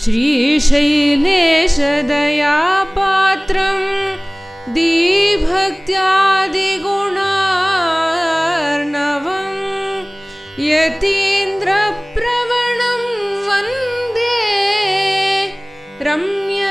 श्रीशैलेशदयापात्रं दीभक्त्यादिगुणार्णवं यतीन्द्रप्रवणं वन्दे रम्य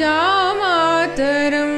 जामातरं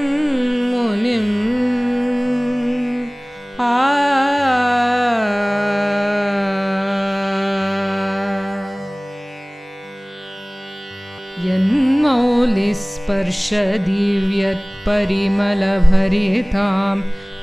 यन्मौलिस्पर्शदिव्यत्परिमलभरितां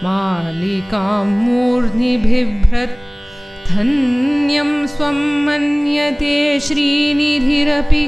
मालिकां मूर्ध्निबिभ्रत् धन्यं स्वं मन्यते श्रीनिधिरपि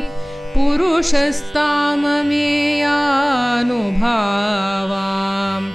पुरुषस्ताममेयानुभावाम्।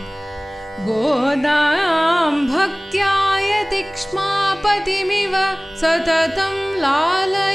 गोदां भक्त्याय तीक्ष्मापतिमिव सततं लालयन्तं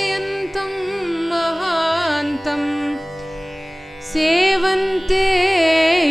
सेवन्ते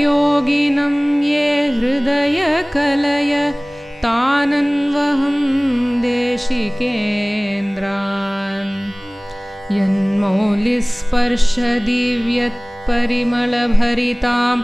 योगिनं ये हृदयकलय तानन्वहं देशिकेन्द्रान् यन्मौलिस्पर्शदिव्यत्परिमलभरितां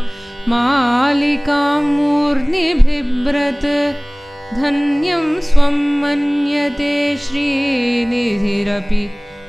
मालिकां मूर्ध्निबिभ्रत् धन्यं स्वं मन्यते श्रीनिधिरपि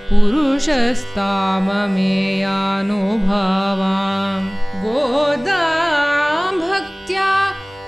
पुरुषस्ताममेयानुभावां गोदां भक्त्या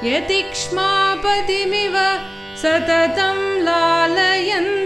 यतीक्ष्मापतिमिव सततं लालयन्तं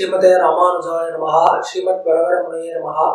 ஸ்ரீமதே ராமானுஜாய மகா ஸ்ரீமத் வரவர முனையர் மகா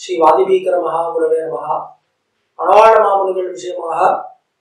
ஸ்ரீ வாதிபீகர மகாகுரவே மகா மணவாள மாமுனிகள் விஷயமாக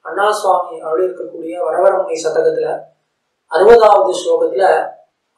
அண்ணா சுவாமி அருளியிருக்கக்கூடிய வரவர முனை சதகத்துல அறுபதாவது ஸ்லோகத்துல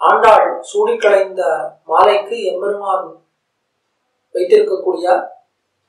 ஆண்டாள் சூடிக்கலைந்த மாலைக்கு எம்பெருமான் வைத்திருக்கக்கூடிய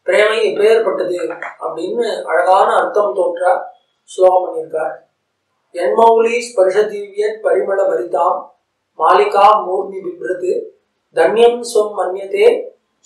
பிரேமை எப்பேற்பட்டது அப்படின்னு அழகான அர்த்தம் தோற்ற ஸ்லோகம் பண்ணியிருக்கார். என்மௌலி ஸ்பர்ஷதீவியத் பரிமள பரிதாம் மாலிகா மூர்த்தி விப்ரது தன்யம் சொம் மன்யதே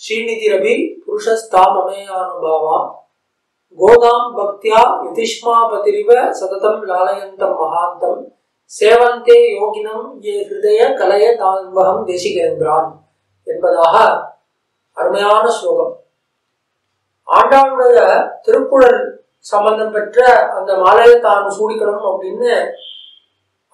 ஸ்ரீநிதிரபி புருஷஸ்தாமமேயானுபாவாம் கோதாம் பக்தியா யதிஷ்மாபதிரிவ சததம் லாலயந்தம் மகாந்தம். சேவந்தே யோகினம் ஏ ஹிருதய கலைய தான்பகம் தேசிகேந்திரான் என்பதாக அருமையான ஸ்லோகம். ஆண்டாளுடைய திருக்குழல் சம்பந்தம் பெற்ற அந்த மாலையை தான் சூடிக்கணும் அப்படின்னு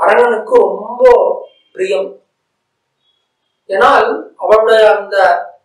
அரங்கனுக்கு ரொம்ப பிரியம். ஏனால் அவளுடைய அந்த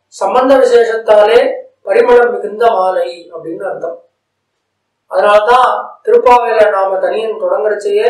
சம்பந்த விசேஷத்தாலே பரிமளம் மிகுந்த மாலை அப்படின்னு அர்த்தம். அதனால்தான் திருப்பாவையில நாம தனியன் தொடங்குறச்சையே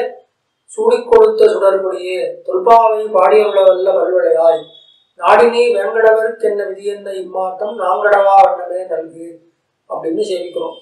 சூடிக் கொடுத்த சுடர்மொழியே தொல்பாவை பாடியுள்ள வல்ல வல்வளையாய் நாடினி வேங்கடவருக்கு என்ன விதி என்ன இம்மாட்டம் நாங்கடவா வண்ணமே நல்கு அப்படின்னு சேவிக்கிறோம்.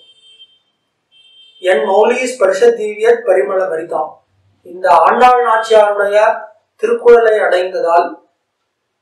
என் மௌலி ஸ்பர்ஷ தீவியர் பரிமள பரிதாம் இந்த ஆண்டாள் நாச்சியாருடைய திருக்குறளை அடைந்ததால்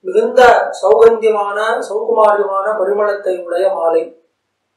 மிகுந்த சௌகந்தியமான சௌகுமாரியமான பரிமளத்தை உடைய மாலை.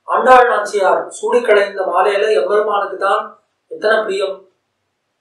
ஆண்டாள் நாச்சியார் சூடி கலைந்த மாலையில எம்பெருமானுக்கு தான் எத்தனை பிரியம்?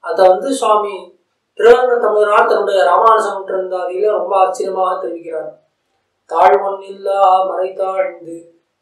அதை வந்து சுவாமி திருவங்க தமிழரார் தன்னுடைய ராமானுசம் இருந்தாதியில ரொம்ப ஆச்சரியமாக தெரிவிக்கிறார். தாழ்வொன்னில்லா மறை தாழ்ந்து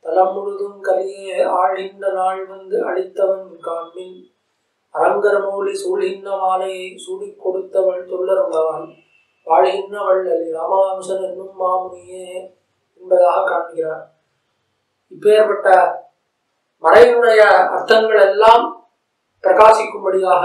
தலம் முழுதும் கலியே ஆழிந்த நாள் வந்து அழித்தவன் காண்பின். அரங்கரமூலி சூழ்கின்ற மாலையை சூடிக் கொடுத்தவள் தொல்லருளவன் வாழ்கின்றவள் அல்லி ராமானுசன் என்னும் மாமுனியே என்பதாக காண்கிறார். இப்பேற்பட்ட மறையினுடைய அர்த்தங்கள் எல்லாம் பிரகாசிக்கும்படியாக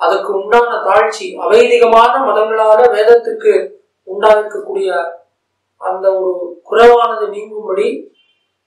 அதுக்கு உண்டான தாழ்ச்சி அவைதிகமான மதங்களால வேதத்துக்கு உண்டாயிருக்கக்கூடிய அந்த ஒரு குறைவானது நீங்கும்படி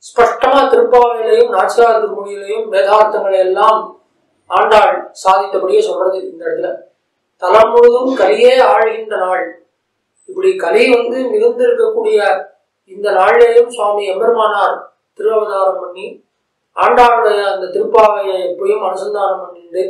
ஸ்பஷ்டமா திருப்பாவையிலையும் நாச்சியார் திருமொழியிலையும் வேதார்த்தங்களை எல்லாம் ஆண்டாள் சாதித்தபடியே சொல்றது இந்த இடத்துல. தலம் முழுதும் கலியே ஆழ்கின்ற நாள். இப்படி கலி வந்து மிகுந்திருக்கக்கூடிய இந்த நாளிலேயும் சுவாமி எம்பெருமானார் திருவவதாரம் பண்ணி ஆண்டாளுடைய அந்த திருப்பாவையை எப்பயும் அனுசந்தானம் பண்ணிட்டு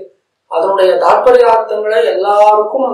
அதனுடைய தாற்பயார்த்தங்களை எல்லாருக்கும்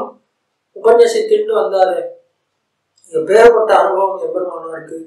உபன்யசித்துட்டு வந்தாரு. எப்பேற்பட்ட அனுபவம் எம்பெருமானாருக்கு.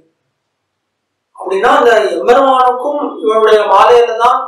அப்படின்னா அந்த எம்பெருமானுக்கும் இவருடைய மாலையில தான்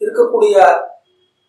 இருக்கக்கூடிய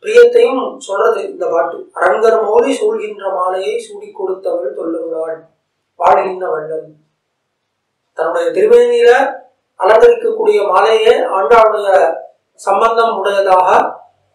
பிரியத்தையும் சொல்றது இந்த பாட்டு. அரங்கர் மோதி சூழ்கின்ற மாலையை சூடி கொடுத்தவள் தொல்லுகிறாள் வாழ்கின்ற வள்ளல். தன்னுடைய திருமேனியில அலங்கரிக்கக்கூடிய மாலையே ஆண்டாளுடைய சம்பந்தம் உடையதாக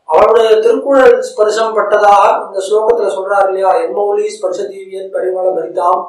அவளுடைய திருக்குறள் ஸ்பர்சம் பட்டதாக இந்த ஸ்லோகத்துல சொல்றாரு இல்லையா? என்மௌலி ஸ்பர்ஷ தீவியன் பரிமள பரிதாம்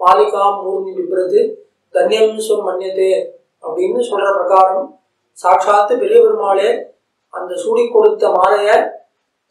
மாலிகாம் மூர்த்தி விப்ரது தன்யம் சொல் மன்யத்தே அப்படின்னு சொல்ற பிரகாரம் சாட்சாத்து பெரிய பெருமாளே அந்த சூடி கொடுத்த மாலையை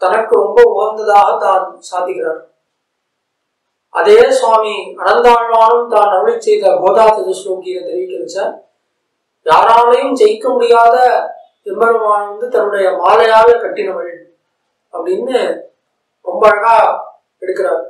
தனக்கு ரொம்ப உகந்ததாக தான் சாதிக்கிறார். அதே சுவாமி அனந்தாழ்வானும் தான் அருளி செய்த கோதா ஸ்லோகியில தெரிவிக்கிறச்ச யாராலையும் ஜெயிக்க முடியாத எம்பெருமான் வந்து தன்னுடைய மாலையாக கட்டினவள் அப்படின்னு ரொம்ப அழகா எடுக்கிறார்.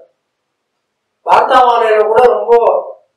வார்த்தா மாலையில கூட ரொம்ப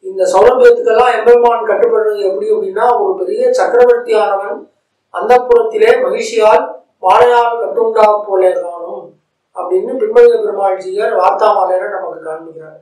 இந்த சௌரபியத்துக்கெல்லாம் எம்பெருமான் கட்டுப்படுறது எப்படி அப்படின்னா ஒரு பெரிய சக்கரவர்த்தியானவன் அந்த புறத்திலே மகிழ்ச்சியால் வாழையால் கட்டுண்டா போலே காணும் அப்படின்னு பின்பதிக பெருமாள்ஜியர் வார்த்தா மாலையில நமக்கு காண்பிக்கிறார்.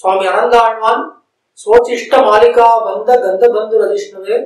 சுவாமி அனந்தாழ்வான் சோச்சிஷ்ட மாலிகா பந்த கந்தபந்து ரதிஷ்ணுவே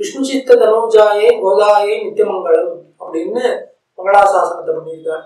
விஷ்ணு சித்த தனோஜாயே கோதாயே நித்தியமங்கலம் அப்படின்னு மங்களாசாசனத்தை பண்ணியிருக்கார்.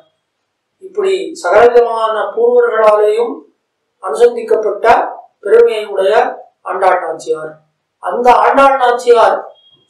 இப்படி சகலவிதமான பூர்வர்களாலேயும் அனுசந்திக்கப்பட்ட பெருமையை உடைய ஆண்டாள் நாச்சியார். அந்த ஆண்டாள் நாச்சியார்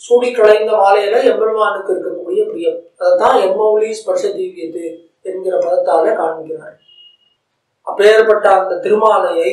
சூடி களைந்த மாலையில எம்பெருமானுக்கு இருக்கக்கூடிய பிரியம் அதைத்தான் எம்மௌலி ஸ்பர்ஷ தீவியது என்கிற பதத்தால காண்கிறார் அப்பேற்பட்ட அந்த திருமாலையை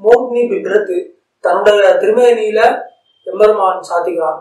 மூர்த்தி பிபிரத்து தன்னுடைய திருமேனியில எம்பெருமான் சாத்திக்கிறான்.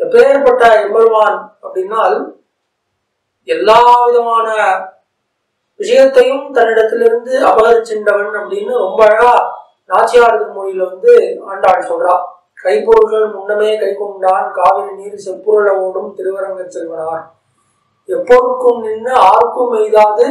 எப்பேற்பட்ட எம்பெருமான் அப்படின்னால் எல்லா விதமான விஷயத்தையும் தன்னிடத்திலிருந்து அபகரிச்சின்றவன் அப்படின்னு ரொம்ப அழகா நாச்சியார் மொழியில வந்து ஆண்டாள் சொல்றா. கைப்பொருள்கள் முன்னமே கை கொண்டான் காவிரி நீர் செப்புரள ஓடும் திருவரங்கச் செல்வனார். எப்பொருக்கும் நின்று ஆர்க்கும் எய்தாது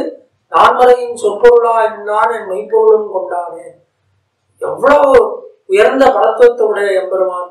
நான்மறையின் சொற்பொருளா என்னான் என் மெய்ப்பொருளும் கொண்டானே. எவ்வளவு உயர்ந்த பரத்துவத்துடைய எம்பெருமான்.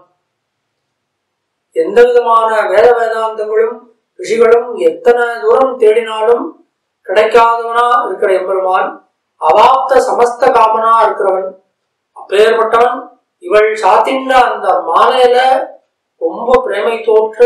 எந்த விதமான வேத வேதாந்தங்களும் ரிஷிகளும் எத்தனை தூரம் தேடினாலும் கிடைக்காதவனா இருக்கிற எம்பெருமான் அவாப்த சமஸ்த காமனா இருக்கிறவன். அப்பேற்பட்டவன் இவள் சாத்தின்ற அந்த மாலையில ரொம்ப பிரேமை தோற்ற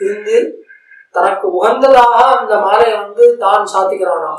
இருந்து தனக்கு உகந்ததாக அந்த மாலையை வந்து தான் சாத்திக்கிறானா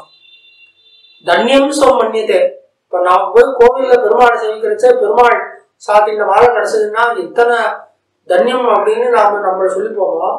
தன்யம் சோ மன்னியதே இப்ப நான் போய் கோவில்ல பெருமாள் சேவிக்கிறச்ச பெருமாள் சாத்தின மாலை கிடைச்சதுன்னா இத்தனை தன்யம் அப்படின்னு நாம நம்மளை சொல்லி போவோம்.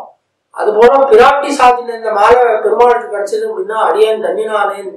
அது போல பிராட்டி சாத்தின இந்த மாலை பெருமாளுக்கு கிடைச்சது அப்படின்னா அடியேன் தன்யனானேன்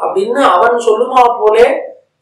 அப்படின்னு அவன் சொல்லுமா போலே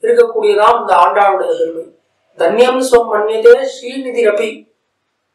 இருக்கக்கூடியதான் இந்த ஆண்டாளுடைய பெருமை. தன்யம் சொம் மன்னியதே ஸ்ரீநிதி ரபி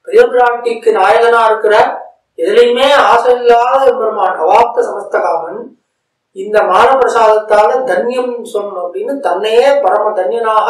பெரியபிராட்டிக்கு நாயகனா இருக்கிற எதுலையுமே ஆசை இல்லாத பெருமான் அவாப்த சமஸ்தகாமன் இந்த மான பிரசாதத்தால தன்யம் சொம் அப்படின்னு தன்னையே பரம தன்யனாக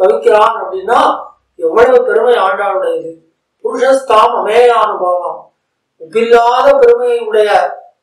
பவிக்கிறான் அப்படின்னா எவ்வளவு பெருமை ஆண்டாளுடையது. புருஷஸ்தாம் அமேயானுபவம். ஒப்பில்லாத பெருமையை உடைய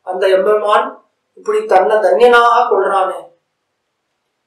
அந்த எம்பெருமான் இப்படி தன்னை தன்யனாக கொள்றானே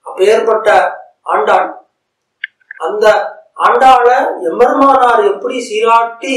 அப்பேற்பட்ட ஆண்டாள் அந்த ஆண்டாள எம்பெருமானார் எப்படி சீராட்டி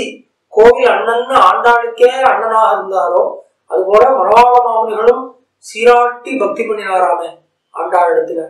கோவில் அண்ணன் ஆண்டாளுக்கே அண்ணனாக இருந்தாரோ அதுபோல மனவாள மாமனிகளும் சீராட்டி பக்தி பண்ணினாராமே ஆண்டாள் இடத்துல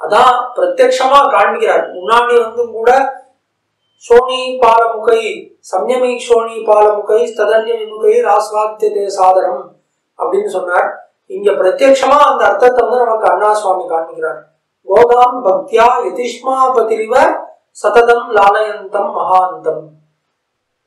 அதான் பிரத்யமா காண்பிக்கிறார். முன்னாடி வந்து கூட சோனி பாலமுகை சம்யமி சோனி பாலமுகை ஸ்ததன்ய விமுகை ராஸ்வாத்தியதே சாதனம் அப்படின்னு சொன்னார். இங்க பிரத்யமா அந்த அர்த்தத்தை வந்து நமக்கு அண்ணா சுவாமி காண்பிக்கிறார். கோதாம் பக்தியா யதிஷ்மாபதிரிவ சததம் லாலயந்தம் மகாந்தம்.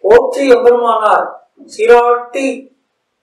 போற்றி எம்பெருமானார் சீராட்டி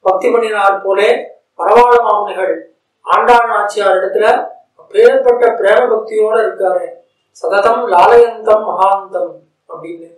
பக்தி பண்ணினார் போலே பரவாள மாமுனிகள் ஆண்டாள் நாச்சியார் இடத்துல பேர்பட்ட பிரேம பக்தியோட இருக்காரு. சததம் லாலயந்தம் மகாந்தம் அப்படின்னு.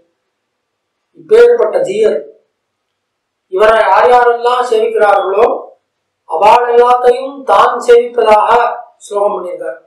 இப்பேற்பட்ட ஜீயர். இவரை யார் யாரெல்லாம் சேவிக்கிறார்களோ அவள் எல்லாத்தையும் தான் சேவிப்பதாக ஸ்லோகம் பண்ணியிருக்கார்.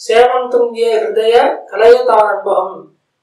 சேவம் துங்கிய ஹிருதய கலைய அன்பகம்.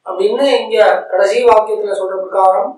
அப்படின்னு இங்க கடைசி வாக்கியத்துல சொல்ற பிரகாரம்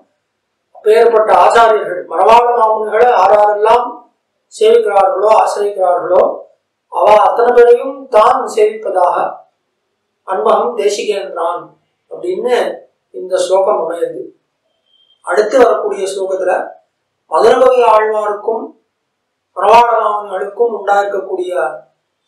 பெயர்பட்ட ஆச்சாரியர்கள் மரவாள மாமுனிகளை ஆறாரெல்லாம் சேவிக்கிறார்களோ ஆசிரிக்கிறார்களோ அவ அத்தனை பேரையும் தான் சேவிப்பதாக அன்பகம் தேசிகேந்திரான் அப்படின்னு இந்த ஸ்லோகம் அமையுது அடுத்து வரக்கூடிய ஸ்லோகத்துல மதுரகவி ஆழ்வாருக்கும் பிரவாடமாவன்களுக்கும் உண்டாயிருக்கக்கூடிய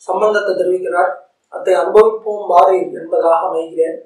சம்பந்தத்தை தெரிவிக்கிறார். அதை அனுபவிப்போம் மாறு என்பதாக அமைகிறேன்.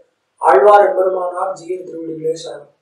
ஆழ்வார் எம்பெருமானார் ஜீயர் திருவடிகளே சரணம்